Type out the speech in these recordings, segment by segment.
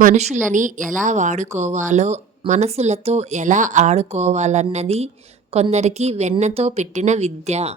మనుషులని ఎలా వాడుకోవాలో మనసులతో ఎలా ఆడుకోవాలన్నది కొందరికి వెన్నతో పెట్టిన విద్య.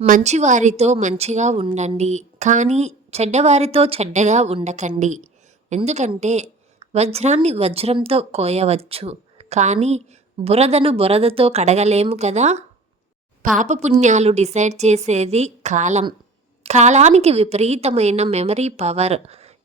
మంచివారితో మంచిగా ఉండండి కానీ చెడ్డవారితో చెడ్డగా ఉండకండి. ఎందుకంటే వజ్రాన్ని వజ్రంతో కోయవచ్చు కానీ బురదను బురదతో కడగలేము కదా? పాపపుణ్యాలు డిసైడ్ చేసేది కాలం. కాలానికి విపరీతమైన మెమరీ పవర్.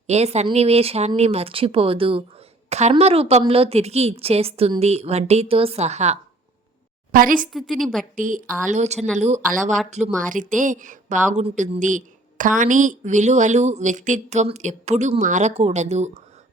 ఏ సన్నివేశాన్ని మర్చిపోదు. కర్మ రూపంలో తిరిగి ఇచ్చేస్తుంది వడ్డీతో సహా. పరిస్థితిని బట్టి ఆలోచనలు అలవాట్లు మారితే బాగుంటుంది. కానీ విలువలు వ్యక్తిత్వం ఎప్పుడూ మారకూడదు.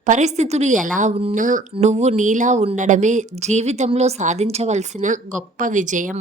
పరిస్థితులు ఎలా ఉన్నా నువ్వు నీలా ఉండడమే జీవితంలో సాధించవలసిన గొప్ప విజయం.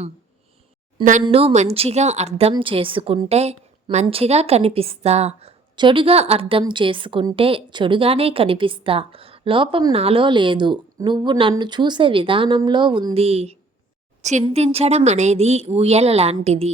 నన్ను మంచిగా అర్థం చేసుకుంటే మంచిగా కనిపిస్తా. చెడుగా అర్థం చేసుకుంటే చెడుగానే కనిపిస్తా. లోపం నాలో లేదు. నువ్వు నన్ను చూసే విధానంలో ఉంది. చింతించడం అనేది ఊయల లాంటిది.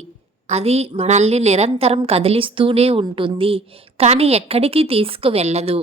అది మనల్ని నిరంతరం కదిలిస్తూనే ఉంటుంది. కానీ ఎక్కడికి తీసుకువెళ్ళదు.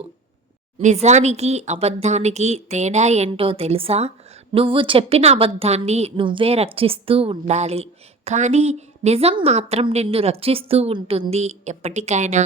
నిజానికి అబద్ధానికి తేడా ఏంటో తెలుసా? నువ్వు చెప్పిన అబద్ధాన్ని నువ్వే రక్షిస్తూ ఉండాలి. కానీ నిజం మాత్రం నిన్ను రక్షిస్తూ ఉంటుంది ఎప్పటికైనా.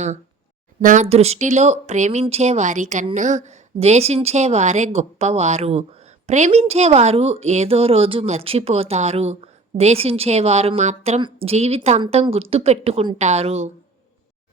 నా దృష్టిలో ప్రేమించేవారి కన్నా ద్వేషించేవారే గొప్పవారు. ప్రేమించేవారు ఏదో రోజు మర్చిపోతారు. ద్వేషించేవారు మాత్రం జీవితాంతం గుర్తుపెట్టుకుంటారు.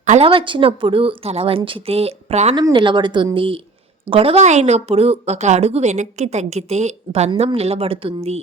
అల వచ్చినప్పుడు తల వంచితే ప్రాణం నిలబడుతుంది. గొడవ అయినప్పుడు ఒక అడుగు వెనక్కి తగ్గితే బంధం నిలబడుతుంది.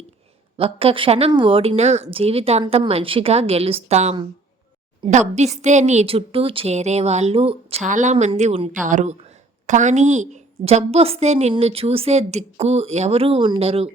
ఒక్క క్షణం ఓడినా జీవితాంతం మనిషిగా గెలుస్తాం. డబ్బిస్తే నీ చుట్టూ చేరేవాళ్ళు చాలామంది ఉంటారు. కానీ జబ్బొస్తే నిన్ను చూసే దిక్కు ఎవరూ ఉండరు.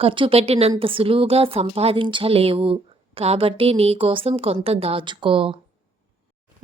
ఖర్చు పెట్టినంత సులువుగా సంపాదించలేవు. కాబట్టి నీకోసం కొంత దాచుకో.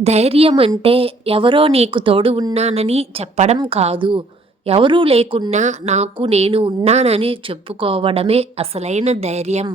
ధైర్యం అంటే ఎవరో నీకు తోడు ఉన్నానని చెప్పడం కాదు. ఎవరూ లేకున్నా నాకు నేను ఉన్నానని చెప్పుకోవడమే అసలైన ధైర్యం.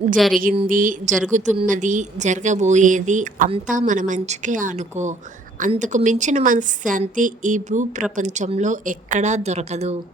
జరిగింది జరుగుతున్నది జరగబోయేది అంతా మన మంచికే అనుకో. అంతకు మించిన మనశ్శాంతి ఈ భూ ప్రపంచంలో ఎక్కడా దొరకదు.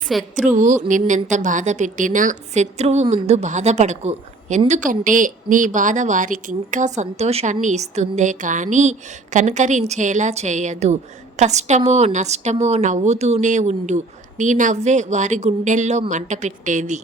శత్రువు నిన్నెంత బాధ పెట్టినా శత్రువు ముందు బాధపడకు. ఎందుకంటే నీ బాధ వారికి ఇంకా సంతోషాన్ని ఇస్తుందే కానీ కనకరించేలా చేయదు. కష్టమో నష్టమో నవ్వుతూనే ఉండు. నీ నవ్వే వారి గుండెల్లో మంట పెట్టేది.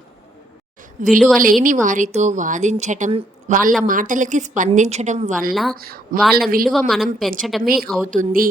విలువలేని వారితో వాదించటం వాళ్ళ మాటలకి స్పందించడం వల్ల వాళ్ళ విలువ మనం పెంచడమే అవుతుంది.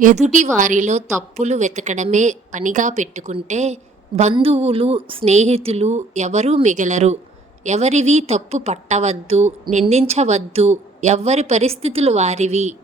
ఎదుటి వారిలో తప్పులు వెతకడమే పనిగా పెట్టుకుంటే బంధువులు స్నేహితులు ఎవరూ మిగలరు. ఎవరివి తప్పు పట్టవద్దు నిందించవద్దు ఎవ్వరి పరిస్థితులు వారివి.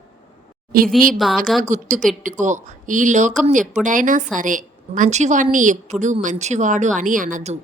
ఇది బాగా గుర్తుపెట్టుకో ఈ లోకం ఎప్పుడైనా సరే మంచివాణ్ణి ఎప్పుడూ మంచివాడు అని అనదు.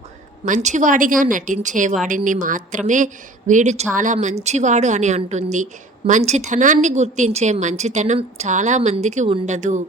మంచివాడిగా నటించేవాడిని మాత్రమే వీడు చాలా మంచివాడు అని అంటుంది. మంచితనాన్ని గుర్తించే మంచితనం చాలామందికి ఉండదు.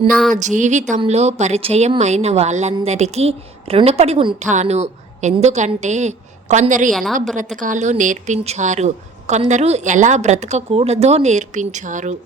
నా జీవితంలో పరిచయం అయిన వాళ్ళందరికీ రుణపడి ఉంటాను. ఎందుకంటే కొందరు ఎలా బ్రతకాలో నేర్పించారు కొందరు ఎలా బ్రతకకూడదో నేర్పించారు.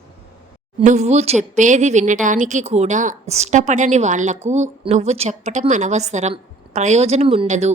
నువ్వు చెప్పేది వినడానికి కూడా ఇష్టపడని వాళ్ళకు నువ్వు చెప్పటం అనవసరం. ప్రయోజనం ఉండదు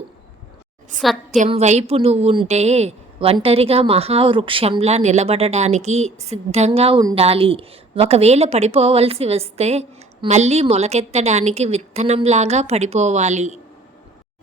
సత్యం వైపు నువ్వుంటే ఒంటరిగా మహావృక్షంలా నిలబడడానికి సిద్ధంగా ఉండాలి. ఒకవేళ పడిపోవలసి వస్తే మళ్ళీ మొలకెత్తడానికి విత్తనంలాగా పడిపోవాలి.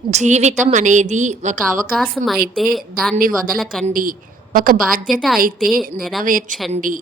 జీవితం అనేది ఒక అవకాశం అయితే దాన్ని వదలకండి. ఒక బాధ్యత అయితే నెరవేర్చండి.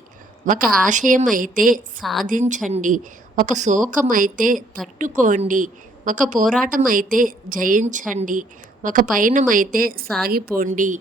ఒక ఆశయం అయితే సాధించండి. ఒక శోకం అయితే తట్టుకోండి. ఒక పోరాటం అయితే జయించండి ఒక పయనమైతే సాగిపోండి.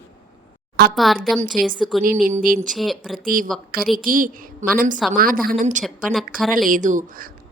అపార్థం చేసుకుని నిందించే ప్రతి ఒక్కరికి మనం సమాధానం చెప్పనక్కరలేదు.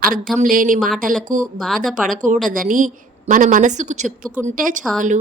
అర్థం లేని మాటలకు బాధపడకూడదని మన మనసుకు చెప్పుకుంటే చాలు.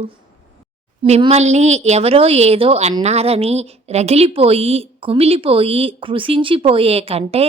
మిమ్మల్ని ఎవరో ఏదో అన్నారని రగిలిపోయి కుమిలిపోయి కృషించిపోయే కంటే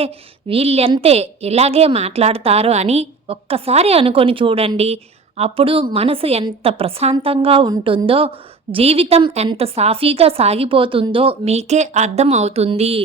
వీళ్ళెంతే ఇలాగే మాట్లాడతారు అని ఒక్కసారి అనుకొని చూడండి. అప్పుడు మనసు ఎంత ప్రశాంతంగా ఉంటుందో జీవితం ఎంత సాఫీగా సాగిపోతుందో మీకే అర్థం అవుతుంది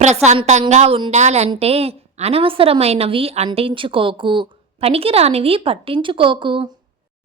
ప్రశాంతంగా ఉండాలంటే అనవసరమైనవి అంటించుకోకు పనికిరానివి పట్టించుకోకు.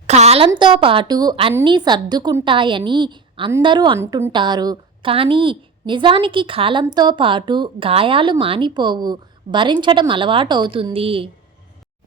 కాలంతో పాటు అన్నీ సర్దుకుంటాయని అందరూ అంటుంటారు. కానీ నిజానికి కాలంతో పాటు గాయాలు మానిపోవు భరించడం అలవాటవుతుంది.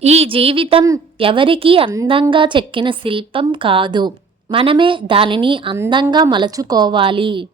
ఈ జీవితం ఎవరికీ అందంగా చెక్కిన శిల్పం కాదు. మనమే దానిని అందంగా మలచుకోవాలి.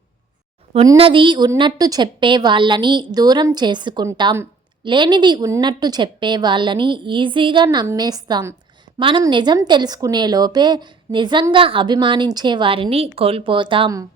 ఉన్నది ఉన్నట్టు చెప్పే వాళ్ళని దూరం చేసుకుంటాం. లేనిది ఉన్నట్టు చెప్పే వాళ్ళని ఈజీగా నమ్మేస్తాం. మనం నిజం తెలుసుకునే లోపే నిజంగా అభిమానించే వారిని కోల్పోతాం.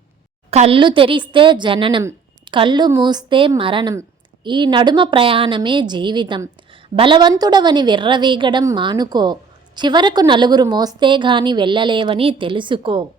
కళ్ళు తెరిస్తే జననం కళ్ళు మూస్తే మరణం. ఈ నడుమ ప్రయాణమే జీవితం. బలవంతుడవని విర్రవీగడం మానుకో. చివరకు నలుగురు మోస్తే గాని వెళ్ళలేవని తెలుసుకో.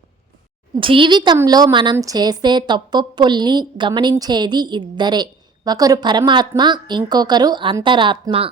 జీవితంలో మనం చేసే తప్పొప్పుల్ని గమనించేది ఇద్దరే. ఒకరు పరమాత్మ ఇంకొకరు అంతరాత్మ.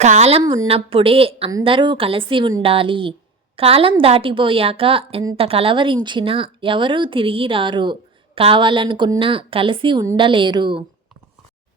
కాలం ఉన్నప్పుడే అందరూ కలిసి ఉండాలి. కాలం దాటిపోయాక ఎంత కలవరించినా ఎవరూ తిరిగి రారు. కావాలనుకున్నా కలిసి ఉండలేరు.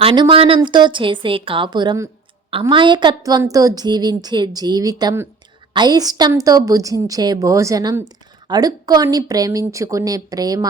అనుమానంతో చేసే కాపురం అమాయకత్వంతో జీవించే జీవితం అయిష్టంతో భుజించే భోజనం అడుక్కొని ప్రేమించుకునే ప్రేమ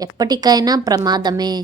ఎప్పటికైనా ప్రమాదమే.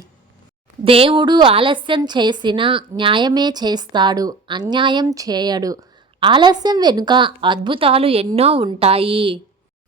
దేవుడు ఆలస్యం చేసినా న్యాయమే చేస్తాడు అన్యాయం చేయడు. ఆలస్యం వెనుక అద్భుతాలు ఎన్నో ఉంటాయి.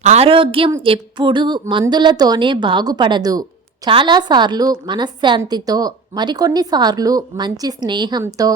ఆరోగ్యం ఎప్పుడూ మందులతోనే బాగుపడదు. చాలాసార్లు మనశ్శాంతితో మరికొన్నిసార్లు మంచి స్నేహంతో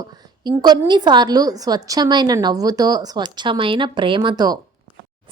ఇంకొన్నిసార్లు స్వచ్ఛమైన నవ్వుతో స్వచ్ఛమైన ప్రేమతో.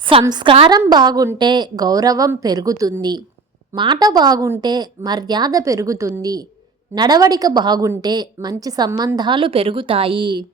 సంస్కారం బాగుంటే గౌరవం పెరుగుతుంది. మాట బాగుంటే మర్యాద పెరుగుతుంది. నడవడిక బాగుంటే మంచి సంబంధాలు పెరుగుతాయి.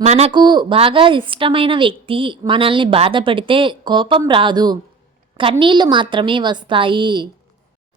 మనకు బాగా ఇష్టమైన వ్యక్తి మనల్ని బాధ పెడితే కోపం రాదు. కన్నీళ్ళు మాత్రమే వస్తాయి.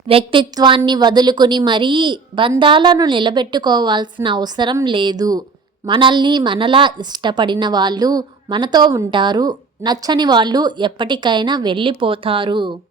వ్యక్తిత్వాన్ని వదులుకుని మరీ బంధాలను నిలబెట్టుకోవాల్సిన అవసరం లేదు. మనల్ని మనలా ఇష్టపడిన వాళ్ళు మనతో ఉంటారు. నచ్చని వాళ్ళు ఎప్పటికైనా వెళ్ళిపోతారు.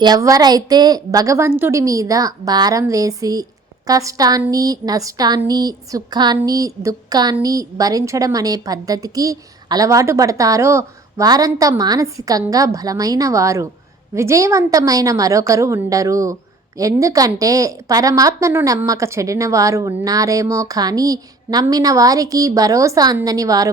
ఎవరైతే భగవంతుడి మీద భారం వేసి కష్టాన్ని నష్టాన్ని సుఖాన్ని దుఃఖాన్ని భరించడం అనే పద్ధతికి అలవాటు పడతారో వారంతా మానసికంగా బలమైన వారు. విజయవంతమైన మరొకరు ఉండరు. ఎందుకంటే పరమాత్మను నమ్మక చెడిన వారు ఉన్నారేమో కానీ నమ్మిన వారికి భరోసా అందని వారు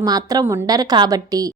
మాత్రం ఉండరు కాబట్టి